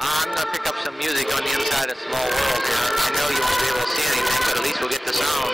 I'm going to pick up some music on the inside of Small World. You? I know you won't be able to see anything, but at least we'll get the sound.